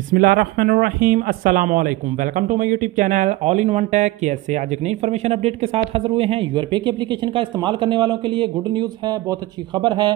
बिसमीम अस्सलाम वालेकुम to my YouTube channel. All in one tech. कैसे आज एक नई इन्फॉर्मेशन अपडेट के साथ हाजिर हुए हैं। यूरपे की एप्लीकेशन का इस्तेमाल करने वालों के लिए गुड न्यूज़ है, बहुत अच्छी खबर है।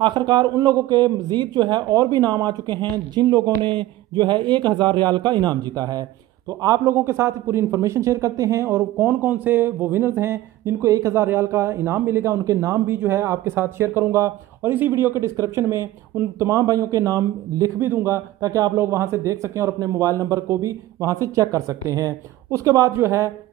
आखिरकार उन लोगों के मज़ीद जो है, और भी नाम आ चुके हैं, जिन लोगों ने जो है एक हज़ार रियाल का इनाम जीता है। तो आप लोगों के साथ पूरी इन्फॉर्मेशन शेयर करते हैं और कौन कौन से वो विनर्स हैं, जिनको एक हज़ार रियाल का इनाम मिलेगा, उनके नाम भी जो है आपके साथ शेयर करूँगा। और इसी वीडियो के डिस्क्रिप्शन में उन तमाम भाइयों के नाम लिख भी दूँगा, ताकि आप लोग वहाँ से देख सकें और अपने मोबाइल नंबर को भी वहाँ से चेक कर सकते हैं। उसके बाद जो है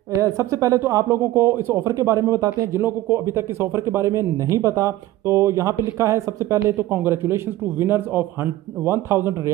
सबसे पहले तो आप लोगों को इस ऑफ़र के बारे में बताते हैं। जिन लोगों को अभी तक इस ऑफ़र के बारे में नहीं पता तो यहाँ पे लिखा है, सबसे पहले तो congratulation to winners of one thousand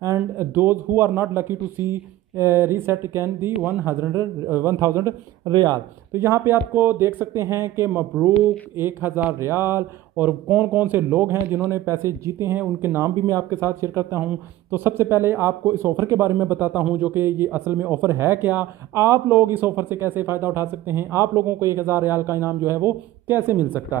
and those who are not lucky to see reset can the one hundred one thousand riyal तो यहाँ पे आपको देख सकते हैं कि मबरूक, एक हज़ार रियाल और कौन कौन से लोग हैं जिन्होंने पैसे जीते हैं, उनके नाम भी मैं आपके साथ शेयर करता हूँ। तो सबसे पहले आपको इस ऑफ़र के बारे में बताता हूँ जो कि ये असल में ऑफ़र है क्या। आप लोग इस ऑफ़र से कैसे फ़ायदा उठा सकते हैं? आप लोगों को एक हज़ार रियाल का इनाम जो है वो कैसे मिल सकता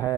है?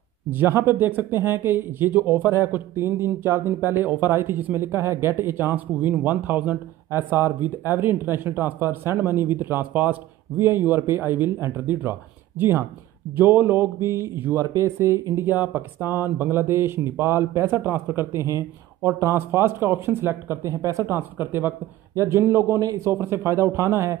यहाँ पे देख सकते हैं कि ये जो ऑफ़र है, कुछ तीन दिन, चार दिन पहले ऑफ़र आई थी जिसमें लिखा है get a chance to win one thousand S R with every international transfer send money with Transfast we I your pay I will enter the draw जी हाँ जो लोग भी यू पे से इंडिया, पाकिस्तान, बांग्लादेश, नेपाल पैसा ट्रांसफ़र करते हैं और ट्रांसफास्ट का ऑप्शन सेलेक्ट करते हैं, पैसा ट्रांसफ़र करते वक्त, या जिन लोगों ने इस ऑफ़र से फ़ायदा उठाना है,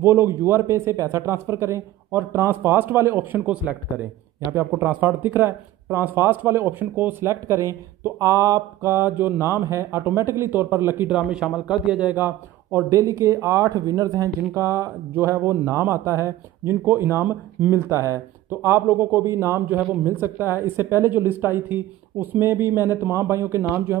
वो लोग यू पे से पैसा ट्रांसफ़र करें और ट्रांसफास्ट वाले ऑप्शन को सिलेक्ट करें। यहाँ पे आपको ट्रांसफास्ट दिख रहा है। ट्रांसफास्ट वाले ऑप्शन को सिलेक्ट करें तो आपका जो नाम है, ऑटोमेटिकली तौर पर लकी ड्रा में शामिल कर दिया जाएगा और डेली के आठ विनर्स हैं जिनका जो है वो नाम आता है, जिनको इनाम मिलता है। तो आप लोगों को भी नाम जो है वो मिल सकता है। इससे पहले जो लिस्ट आई थी, उसमें भी मैंने तमाम भाइयों के नाम जो है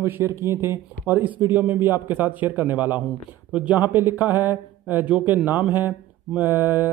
वो शेयर किए थे और इस वीडियो में भी आपके साथ शेयर करने वाला हूँ। तो जहाँ पे लिखा है जो कि नाम है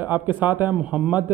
आपके साथ है मोहम्मद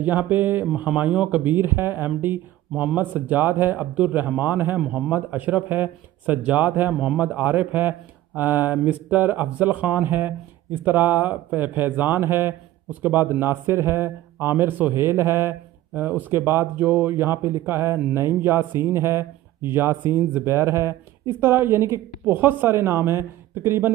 यहाँ पे हमायों कबीर है एमडी मोहम्मद सज्जाद है अब्दुलरहमान है, मोहम्मद अशरफ है, सज्जाद है, मोहम्मद आरिफ है मिस्टर अफजल ख़ान है, इस तरह फैज़ान है, उसके बाद नासिर है, आमिर सोहेल है उसके बाद जो यहाँ पे लिखा है, नईम यासीन है, यासीन ज़ुबैर है। इस तरह यानी कि बहुत सारे नाम हैं। तकरीबन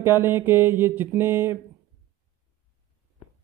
कह लें कि ये जितने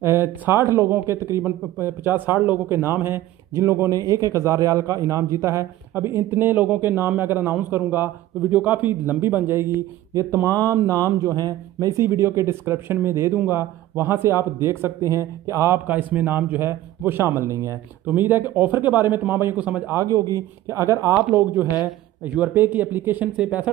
साठ लोगों के, तकरीबन पचास साठ लोगों के नाम हैं, जिन लोगों ने एक एक हज़ार रियाल का इनाम जीता है। अभी इतने लोगों के नाम मैं अगर अनाउंस करूँगा तो वीडियो काफ़ी लंबी बन जाएगी। ये तमाम नाम जो हैं, मैं इसी वीडियो के डिस्क्रिप्शन में दे दूँगा। वहाँ से आप देख सकते हैं कि आपका इसमें नाम जो है, वो शामिल नहीं है। तो उम्मीद है कि ऑफ़र के बारे में तमाम भाइयों को समझ आ गई होगी कि अगर आप लोग जो है यूरपे की एप्लीकेशन से पैसा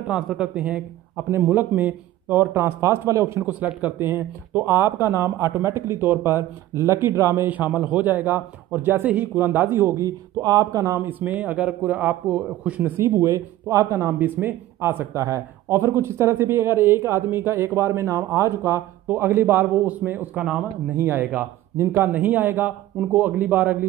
ट्रांसफ़र करते हैं, अपने मुल्क में और ट्रांसफास्ट वाले ऑप्शन को सिलेक्ट करते हैं तो आपका नाम ऑटोमेटिकली तौर पर लकी ड्रा में शामिल हो जाएगा। और जैसे ही कुरानदाजी होगी तो आपका नाम इसमें अगर आप खुश नसीब हुए तो आपका नाम भी इसमें आ सकता है। और फिर कुछ इस तरह से भी अगर एक आदमी का एक बार में नाम आ चुका तो अगली बार वो उसमें उसका नाम नहीं आएगा। जिनका नहीं आएगा, उनको अगली बार अगली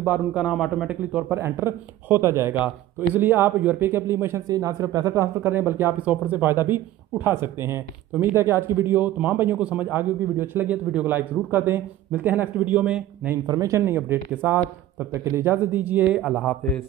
बार उनका नाम ऑटोमेटिकली तौर पर एंटर होता जाएगा। तो इसलिए आप यूरोपे के एप्लीकेशन से ना सिर्फ़ पैसा ट्रांसफ़र कर रहे हैं, बल्कि आप इस ऑफ़र से फ़ायदा भी उठा सकते हैं। तो उम्मीद है कि आज की वीडियो तमाम भाइयों को समझ आ गई होगी। वीडियो अच्छी लगी तो वीडियो को लाइक ज़रूर कर दें। मिलते हैं नेक्स्ट वीडियो में नई इन्फॉर्मेशन नई अपडेट के साथ। तब तक के लिए इजाज़त दीजिए। अल्लाह हाफिज़।